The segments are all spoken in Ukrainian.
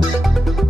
thank you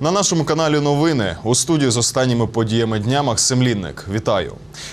На нашому каналі новини у студії з останніми подіями дня Максим Лінник. Вітаю.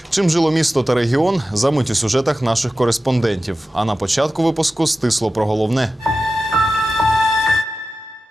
Чим жило місто та регіон? Замить у сюжетах наших кореспондентів. А на початку випуску стисло про головне.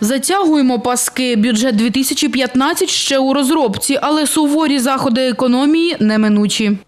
Затягуємо паски. Бюджет 2015 ще у розробці, але суворі заходи економії неминучі.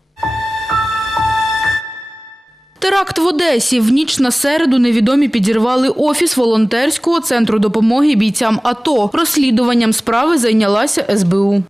Теракт в Одесі. В ніч на середу невідомі підірвали офіс волонтерського центру допомоги бійцям АТО. Розслідуванням справи зайнялася СБУ.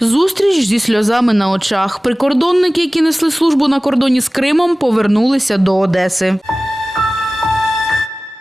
Зустріч зі сльозами на очах. Прикордонники, які несли службу на кордоні з Кримом, повернулися до Одеси.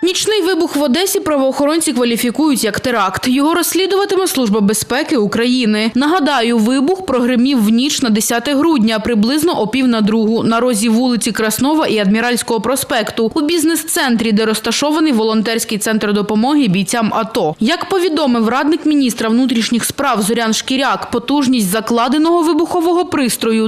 Нічний вибух в Одесі правоохоронці кваліфікують як теракт. Його розслідуватиме Служба безпеки України. Нагадаю, вибух прогримів в ніч на 10 грудня, приблизно о пів на другу, на розі вулиці Краснова і Адміральського проспекту, у бізнес-центрі, де розташований волонтерський центр допомоги бійцям АТО. Як повідомив радник міністра внутрішніх справ Зорян Шкіряк, потужність закладеного вибухового пристрою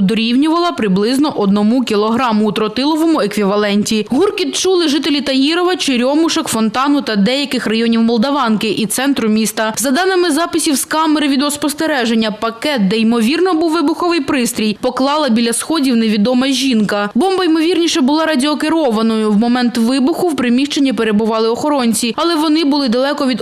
дорівнювала приблизно одному кілограму у тротиловому еквіваленті. Гуркіт чули жителі Таїрова, Черемушок, Фонтану та деяких районів Молдаванки і центру міста. За даними записів з камери відеоспостереження, пакет, де ймовірно був вибуховий пристрій, поклала біля сходів невідома жінка. Бомба ймовірніше була радіокерованою. В момент вибуху в приміщенні перебували охоронці, але вони були далеко від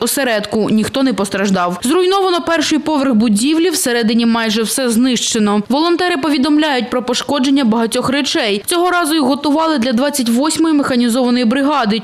осередку. Ніхто не постраждав. Зруйновано перший поверх будівлі. Всередині майже все знищено. Волонтери повідомляють про пошкодження багатьох речей. Цього разу їх готували для 28-ї механізованої бригади,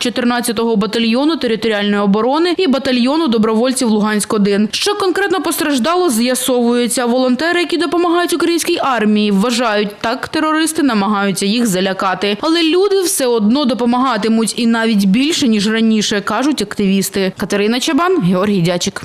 14-го батальйону територіальної оборони і батальйону добровольців Луганськ-1. Що конкретно постраждало, з'ясовується. Волонтери, які допомагають українській армії, вважають, так терористи намагаються їх залякати. Але люди все одно допомагатимуть і навіть більше ніж раніше, кажуть активісти. Катерина Чабан, Георгій Дячик.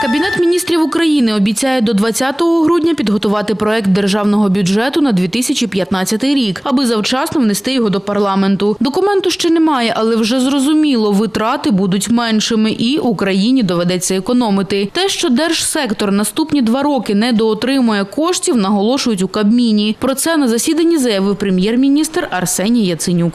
Кабінет міністрів України обіцяє до 20 грудня підготувати проект державного бюджету на 2015 рік, аби завчасно внести його до парламенту. Документу ще немає, але вже зрозуміло, витрати будуть меншими, і Україні доведеться економити. Те, що держсектор наступні два роки не доотримує коштів, наголошують у Кабміні. Про це на засіданні заявив прем'єр-міністр Арсеній Яценюк.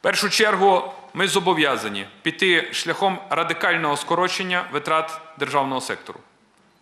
В першу чергу ми зобов'язані піти шляхом радикального скорочення витрат державного сектору.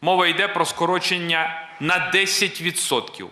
Мова йде про скорочення на 10%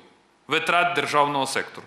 витрат державного сектору.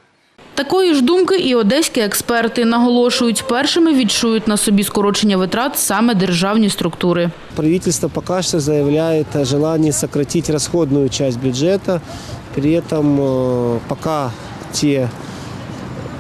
Такої ж думки і одеські експерти наголошують, першими відчують на собі скорочення витрат саме державні структури. Правительство пока что заявляет о желании сократить расходную часть бюджета. При этом э, пока те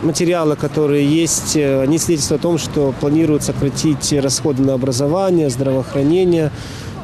материалы, которые есть, э, они свидетельствуют о том, что планируют сократить расходы на образование, здравоохранение.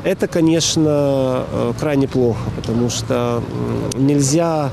Это, конечно, э, крайне плохо, потому что м, нельзя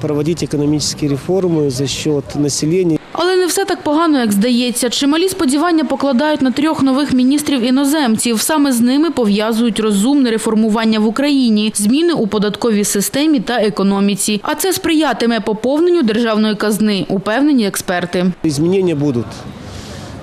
проводить экономические реформы за счет населения. Але не все так погано, як здається. Чималі сподівання покладають на трьох нових міністрів іноземців. Саме з ними пов'язують розумне реформування в Україні, зміни у податковій системі та економіці. А це сприятиме поповненню державної казни, упевнені експерти. Изменения будут.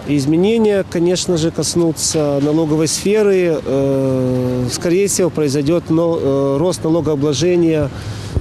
И Изменения, конечно же, коснутся налоговой сферы. Э, Скорее всего, произойдет но- э, рост налогообложения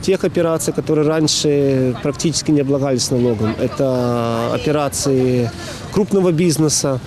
тех операций, которые раньше практически не облагались налогом. Это операции крупного бизнеса,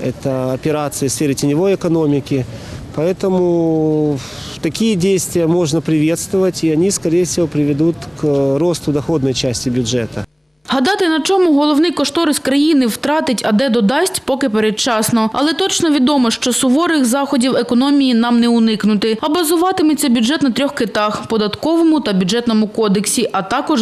это операции в сфере теневой экономики. Поэтому такие действия можно приветствовать, и они, скорее всего, приведут к росту доходной части бюджета. Гадати, на чому головний кошторис країни втратить, а де додасть, поки передчасно. Але точно відомо, що суворих заходів економії нам не уникнути. А базуватиметься бюджет на трьох китах – податковому та бюджетному кодексі, а також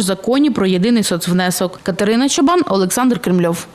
законі про єдиний соцвнесок. Катерина Чабан, Олександр Кремльов.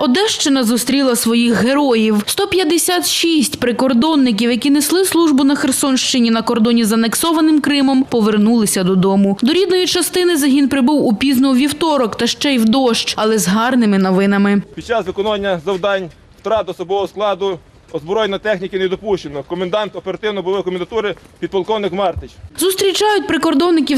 Одещина зустріла своїх героїв. 156 прикордонників, які несли службу на Херсонщині на кордоні з анексованим Кримом, повернулися додому. До рідної частини загін прибув у пізно у вівторок та ще й в дощ, але з гарними новинами. Під час виконання завдань втрат особового складу озброєння техніки не допущено. Комендант оперативно-бойової комендатури підполковник Мартич. Зустрічають прикордонників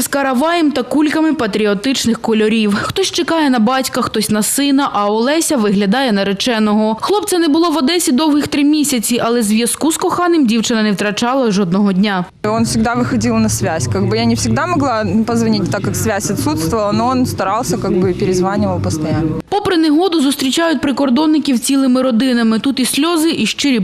з караваєм та кульками патріотичних кольорів. Хтось чекає на батька, хтось на сина, а Олеся виглядає нареченого. Хлопця не було в Одесі довгих три місяці, але зв'язку з коханим дівчина не втрачала жодного дня. Он всегда выходил на связь. Как бы я не всегда могла позвонить, так как связь отсутствовала, но он старался, как бы и перезванивал постоянно. Попри негоду, зустрічають прикордонників цілими родинами. Тут і сльози, і щирі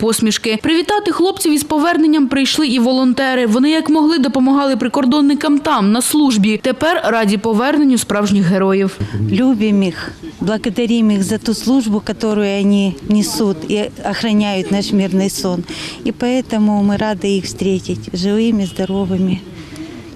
посмішки. Привітати хлопців із поверненням прийшли і волонтери. Вони як могли допомагали прикордонникам там, на службі. Тепер раді поверненню справжніх героїв. Любим их, благодарим их за ту службу, которую они несут и охраняют наш мирный сон. И поэтому мы рады их встретить живыми, здоровыми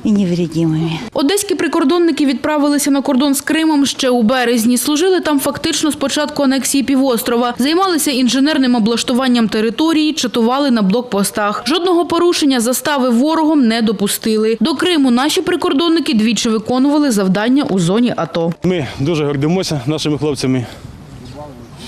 и невредимыми. Одеські прикордонники відправилися на кордон з Кримом ще у березні. Служили там фактично з початку анексії півострова. Займалися інженерним облаштуванням території, чатували на блокпостах. Жодного порушення застави ворогом не допустили. До Криму наші прикордонники двічі виконували завдання у зоні АТО. Ми дуже гордимося нашими хлопцями.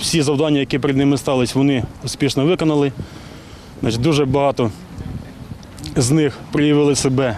Всі завдання, які перед ними стались, вони успішно виконали. Дуже багато з них проявили себе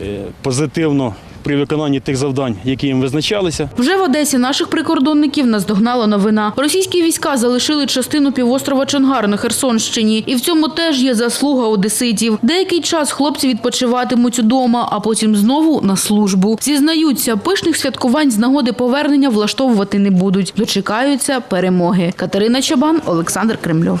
позитивно при виконанні тих завдань, які їм визначалися. Вже в Одесі наших прикордонників наздогнала новина. Російські війська залишили частину півострова Чонгар на Херсонщині. І в цьому теж є заслуга одеситів. Деякий час хлопці відпочиватимуть удома, а потім знову на службу. Зізнаються, пишних святкувань з нагоди повернення влаштовувати не будуть. Дочекаються перемоги. Катерина Чабан, Олександр Кремльов.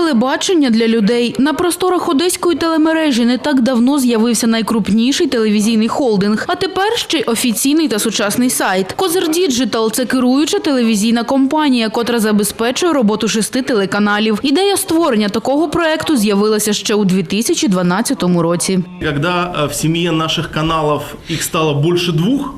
Телебачення для людей на просторах одеської телемережі не так давно з'явився найкрупніший телевізійний холдинг, а тепер ще й офіційний та сучасний сайт. Козир Діджитал – це керуюча телевізійна компанія, котра забезпечує роботу шести телеканалів. Ідея створення такого проекту з'явилася ще у 2012 році. Когда э, в семье наших каналов их стало больше двух,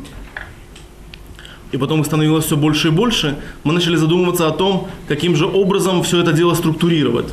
и потом их становилось все больше и больше, мы начали задумываться о том, каким же образом все это дело структурировать.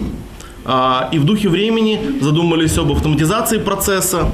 А, И в духе времени задумались об автоматизации процесса,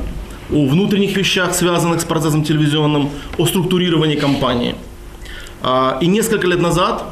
о внутренних вещах, связанных с процессом телевизионным, о структурировании компании. А, И несколько лет назад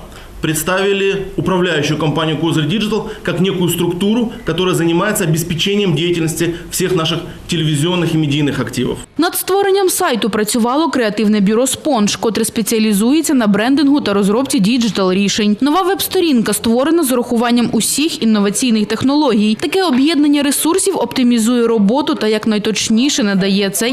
представили управляющую компанию Козырь Digital как некую структуру, которая занимается обеспечением деятельности всех наших телевизионных и медийных активов. Над створенням сайту працювало креативне бюро «Спонж», котре спеціалізується на брендингу та розробці діджитал-рішень. Нова веб-сторінка створена з урахуванням усіх інноваційних технологій. Таке об'єднання ресурсів оптимізує роботу та якнайточніше надає цей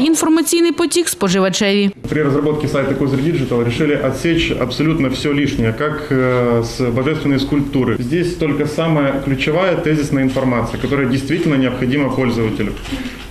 інформаційний потік споживачеві. При разработке сайта Козырь Digital решили отсечь абсолютно все лишнее, как э, с божественной скульптуры. Здесь только самая ключевая тезисная информация, которая действительно необходима пользователю.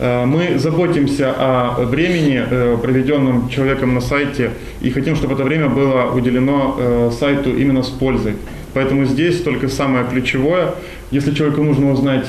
Э, Мы заботимся о времени, э, проведенном человеком на сайте, и хотим, чтобы это время было уделено э, сайту именно с пользой. Поэтому здесь только самое ключевое. Если человеку нужно узнать,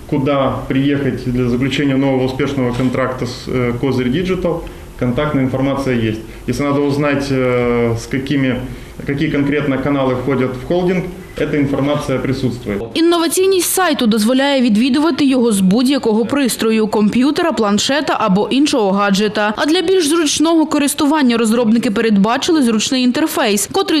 куда приехать для заключения нового успешного контракта с Козырь Digital, контактная информация есть. Если надо узнать, с какими, какие конкретно каналы входят в холдинг, эта информация присутствует. Інноваційність сайту дозволяє відвідувати його з будь-якого пристрою – комп'ютера, планшета або іншого гаджета. А для більш зручного користування розробники передбачили зручний інтерфейс, котрий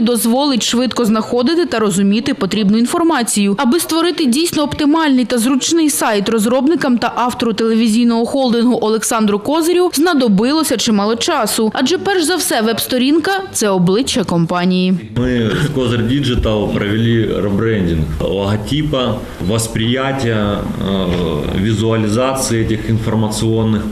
дозволить швидко знаходити та розуміти потрібну інформацію. Аби створити дійсно оптимальний та зручний сайт розробникам та автору телевізійного холдингу Олександру Козирю знадобилося чимало часу. Адже перш за все веб-сторінка – це обличчя компанії. Мы с Козырь Digital провели ребрендинг логотипа, восприятия, э, визуализации этих информационных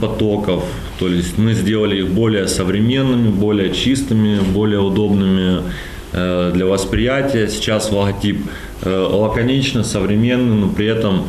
потоков. То есть мы сделали их более современными, более чистыми, более удобными э, для восприятия. Сейчас логотип э, лаконичный, современный, но при этом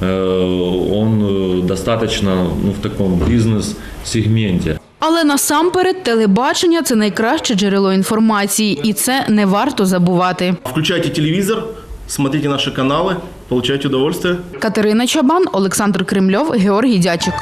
он достаточно ну, в таком бизнес-сегменте. Але насамперед телебачення – це найкраще джерело інформації, і це не варто забувати. Включайте телевізор, смотрите наші канали, получайте удовольствие. Катерина Чабан, Олександр Кремльов, Георгій Дячик.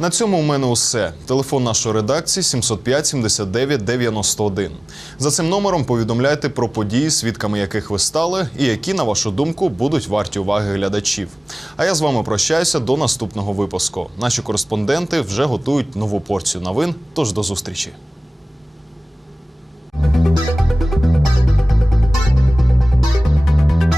На цьому у мене усе. Телефон нашої редакції 705 79 91. За цим номером повідомляйте про події, свідками яких ви стали, і які, на вашу думку, будуть варті уваги глядачів. А я з вами прощаюся до наступного випуску. Наші кореспонденти вже готують нову порцію новин. Тож до зустрічі.